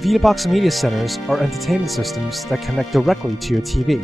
VidaBox Media Centers are entertainment systems that connect directly to your TV.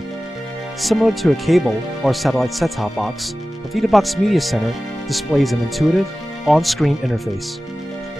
Similar to a cable or satellite set-top box, the VidaBox Media Center displays an intuitive, on-screen interface.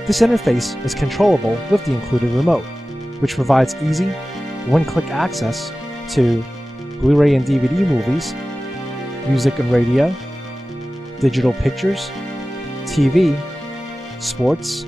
This interface is controllable with the included remote, which provides easy, one-click access to Blu-ray and DVD movies, music and radio, digital pictures, TV, sports,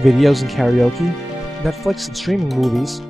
videos and karaoke, Netflix and streaming movies,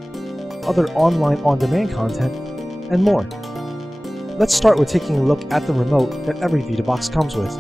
other online on-demand content, and more. Let's start with taking a look at the remote that every VidaBox comes with.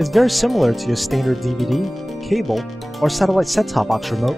It's very similar to your standard DVD, cable, or satellite set-top box remote,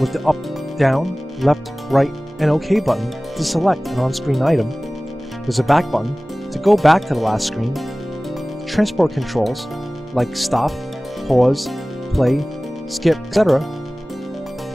with the up, down, left, right, and OK button to select an on-screen item. There's a back button to go back to the last screen, transport controls like stop, pause, play, skip, etc.,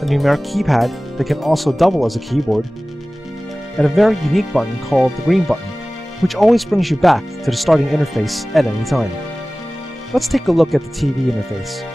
a numeric keypad that can also double as a keyboard, and a very unique button called the green button, which always brings you back to the starting interface at any time. Let's take a look at the TV interface.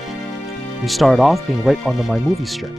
We start off being right on the My Movie strip.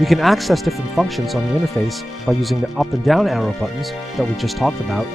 You can access different functions on the interface by using the up and down arrow buttons that we just talked about.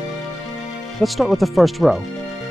Let's start with the first row,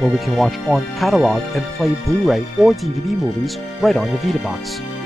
where we can watch on catalog and play Blu-ray or DVD movies right on your VidaBox.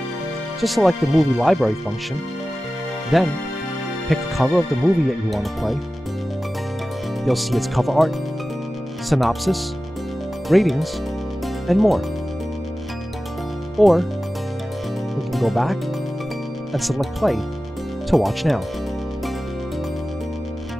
Just select the movie library function, then pick the cover of the movie that you want to play. You'll see its cover art, synopsis, ratings, and more. Or we can go back and select play to watch now.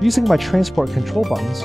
Using my transport control buttons,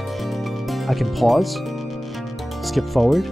I can pause, skip forward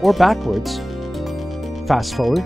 or backwards, fast forward,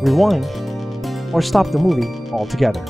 rewind, or stop the movie altogether.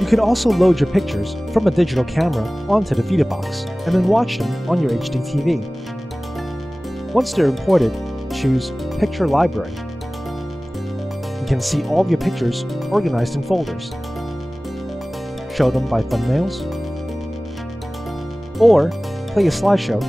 You can also load your pictures from a digital camera onto the VidaBox and then watch them on your HD TV. Once they're imported, choose Picture Library. You can see all of your pictures organized in folders. Show them by thumbnails, or play a slideshow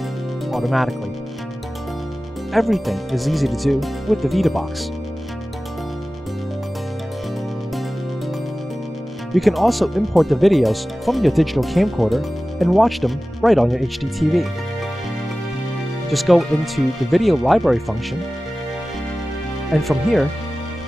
automatically. Everything is easy to do with the VidaBox. You can also import the videos from your digital camcorder and watch them right on your HD TV. Just go into the video library function, and from here,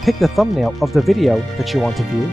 pick the thumbnail of the video that you want to view,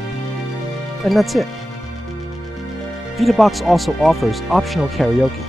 and that's it. VidaBox also offers optional karaoke.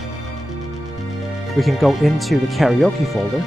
We can go into the karaoke folder,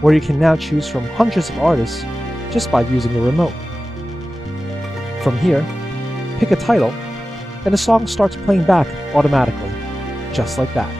where you can now choose from hundreds of artists just by using the remote. From here, pick a title, and the song starts playing back automatically, just like that.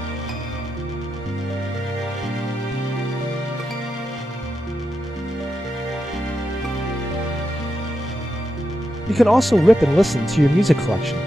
You can also rip and listen to your music collection.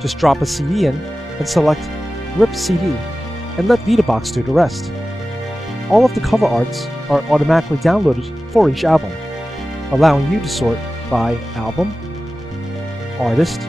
Just drop a CD in and select Rip CD and let VidaBox do the rest. All of the cover arts are automatically downloaded for each album, allowing you to sort by album, artist,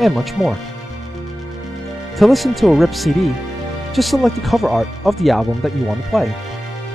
and much more. To listen to a RIP CD, just select the cover art of the album that you want to play,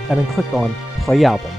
and then click on Play Album.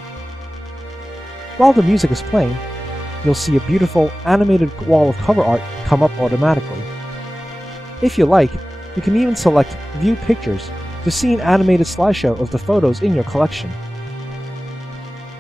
While the music is playing, you'll see a beautiful animated wall of cover art come up automatically. If you like, you can even select View Pictures to see an animated slideshow of the photos in your collection.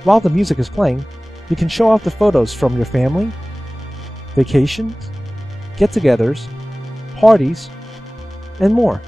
While the music is playing, you can show off the photos from your family, vacations, get-togethers, parties, and more.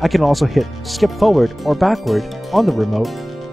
I can also hit skip forward or backward on the remote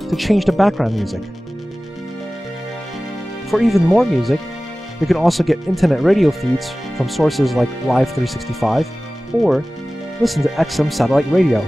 to change the background music. For even more music, you can also get internet radio feeds from sources like Live 365 or listen to XM satellite radio,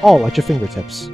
all at your fingertips.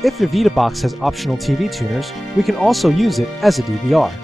If your VidaBox has optional TV tuners, we can also use it as a DVR.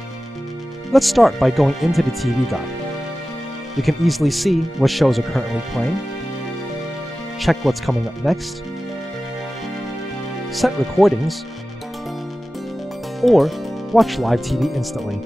Let's start by going into the TV guide. You can easily see what shows are currently playing, check what's coming up next, set recordings, or watch live TV instantly.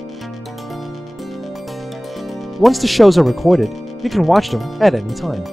Once the shows are recorded, you can watch them at any time.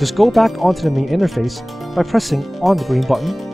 Just go back onto the main interface by pressing on the green button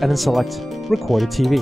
and then select Recorded TV.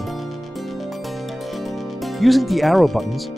Using the arrow buttons,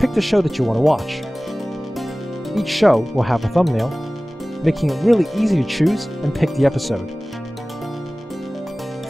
pick the show that you want to watch. Each show will have a thumbnail, making it really easy to choose and pick the episode.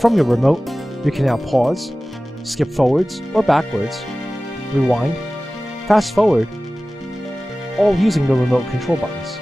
From your remote, you can now pause, skip forwards or backwards, rewind, fast forward, all using the remote control buttons.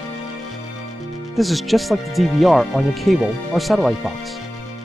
This is just like the DVR on your cable or satellite box,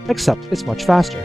except it's much faster.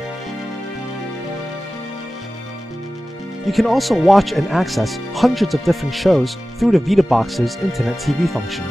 You can also watch and access hundreds of different shows through the VidaBox's Internet TV function.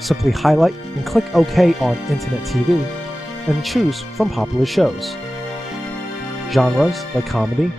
Simply highlight and click OK on Internet TV and choose from popular shows. Genres like comedy,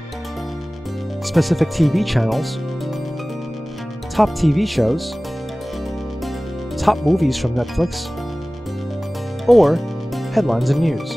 specific TV channels, top TV shows, top movies from Netflix, or headlines and news.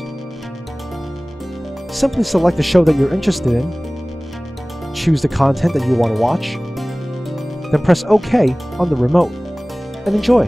Simply select the show that you're interested in, choose the content that you want to watch, then press OK on the remote, and enjoy.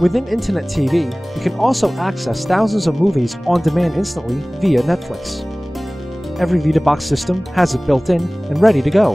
Within Internet TV, you can also access thousands of movies on demand instantly via Netflix. Every VidaBox system has it built in and ready to go.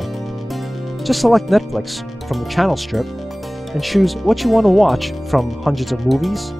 Just select Netflix from the channel strip and choose what you want to watch from hundreds of movies,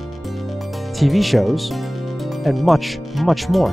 TV shows, and much, much more.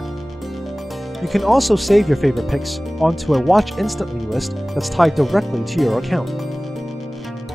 You can also save your favorite picks onto a Watch Instantly list that's tied directly to your account.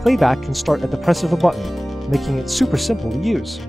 Playback can start at the press of a button making it super simple to use.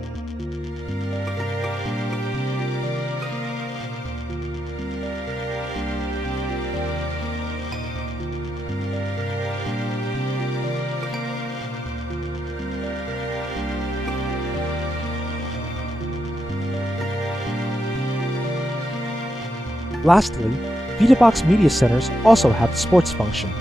Lastly, VidaBox Media Centers also have the sports function.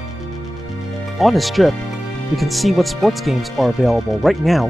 On a strip, you can see what sports games are available right now,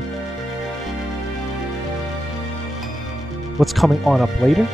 what's coming on up later,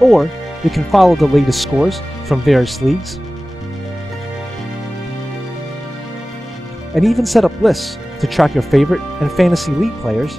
or you can follow the latest scores from various leagues, and even set up lists to track your favorite and fantasy league players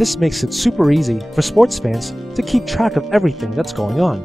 This makes it super easy for sports fans to keep track of everything that's going on.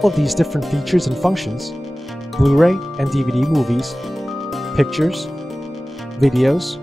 All of these different features and functions, Blu-ray and DVD movies, pictures, videos,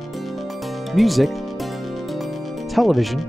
music, television,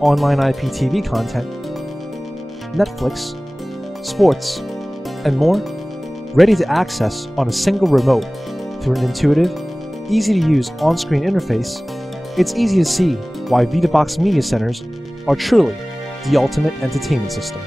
online IPTV content, Netflix, sports, and more, ready to access on a single remote through an intuitive, easy to use on screen interface, it's easy to see why VidaBox Media Centers are truly the ultimate entertainment system.